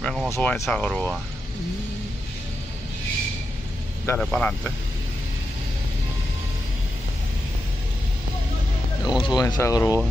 Ven cómo suben esa grúa. Dale para adelante. Ven cómo suben esa grúa.